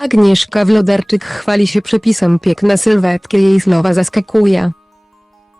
Agnieszka Wlodarczyk chwali się przepisem piękna sylwetkę jej słowa zaskakuje.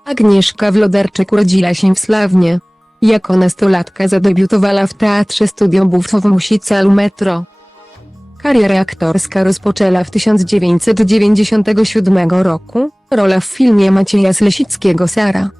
Agnieszka Wlodarczyk urodziła się w Slawnie. Jako nastolatka zadebiutowała w Teatrze Studio Bufo w Musicalu Metro. Kariera aktorska rozpoczęła w 1997 roku, rola w filmie Macieja Slesickiego Sara.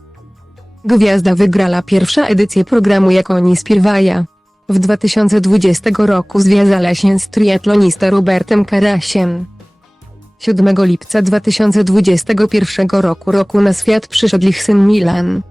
Gwiazda wygrała pierwsza edycję programu Jak oni śpiewają. W 2020 roku związała się z triatlonista Robertem Karasiem. 7 lipca 2021 roku roku na świat przyszedł ich syn Milan.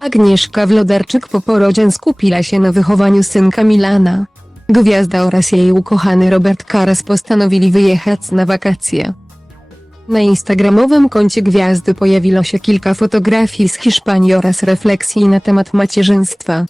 Agnieszka Wlodarczyk po porodzie skupiła się na wychowaniu synka Milana. Gwiazda oraz jej ukochany Robert Karas postanowili wyjechać na wakacje. Na instagramowym koncie gwiazdy pojawiło się kilka fotografii z Hiszpanii oraz refleksji na temat macierzyństwa.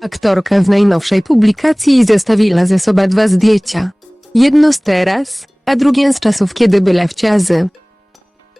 Aktorka w najnowszej publikacji zestawiła ze sobą dwa zdjęcia. Jedno z teraz, a drugie z czasów kiedy była w ciazy.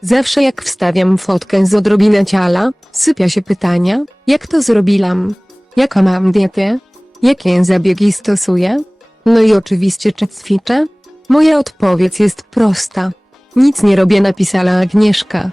Zawsze jak wstawiam fotkę z odrobinę ciała, sypia się pytania, jak to zrobiłam? Jaką mam dietę? Jakie zabiegi stosuję? No i oczywiście czy ćwiczę? Moja odpowiedź jest prosta. Nic nie robię napisała Agnieszka.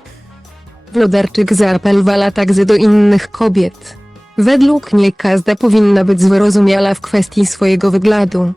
Wlodarczyk zaapelowała także do innych kobiet. Według niej każda powinna być zrozumiała w kwestii swojego wyglądu.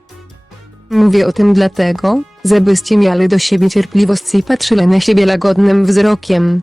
Mówię o tym dlatego, żebyście mieli do siebie cierpliwość i patrzyli na siebie lagodnym wzrokiem.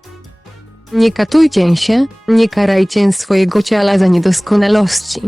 Nie katujcie się, nie karajcie swojego ciała za niedoskonałości.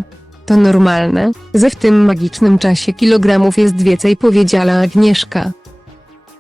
To normalne, że w tym magicznym czasie kilogramów jest więcej powiedziała Agnieszka.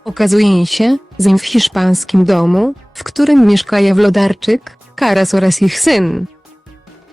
Okazuje się, że w hiszpańskim domu, w którym mieszka Wlodarczyk, Karas oraz ich syn.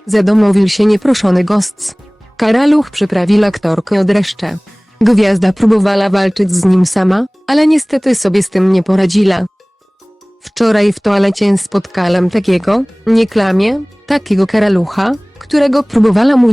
Zadomowił się nieproszony gość. Karaluch przyprawił aktorkę od reszcze. Gwiazda próbowała walczyć z nim sama, ale niestety sobie z tym nie poradziła. Wczoraj w toalecie spotkałem takiego, nie klamie, takiego karalucha, którego próbowała mu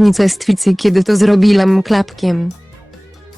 kiedy to zrobiłam klapkiem.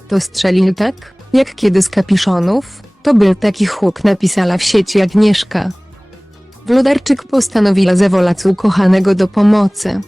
To strzelił tak, jak kiedy z kapiszonów, to był taki huk napisała w sieci Agnieszka. Wlodarczyk postanowiła zawołać ukochanego do pomocy.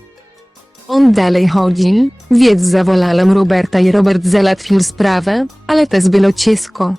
On dalej chodził, więc zawolałem Roberta i Robert załatwił sprawę, ale też było ciężko.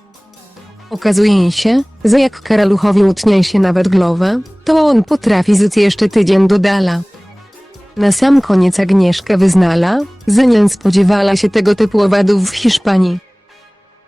Okazuje się, że jak karaluchowi utnie się nawet głowę, to on potrafi zjeść jeszcze tydzień dodala. Na sam koniec Agnieszka wyznala, że nie spodziewała się tego typu owadów w Hiszpanii.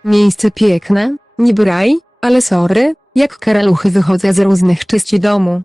Miejsce piękne, niby raj, ale sorry, jak karaluchy wychodzą z różnych części domu.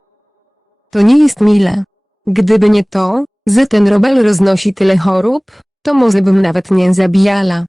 To nie jest mile. Gdyby nie to, że ten robel roznosi tyle chorób, to może bym nawet nie zabijala.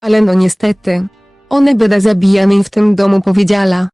Ale no niestety. One będą zabijane w tym domu powiedziała.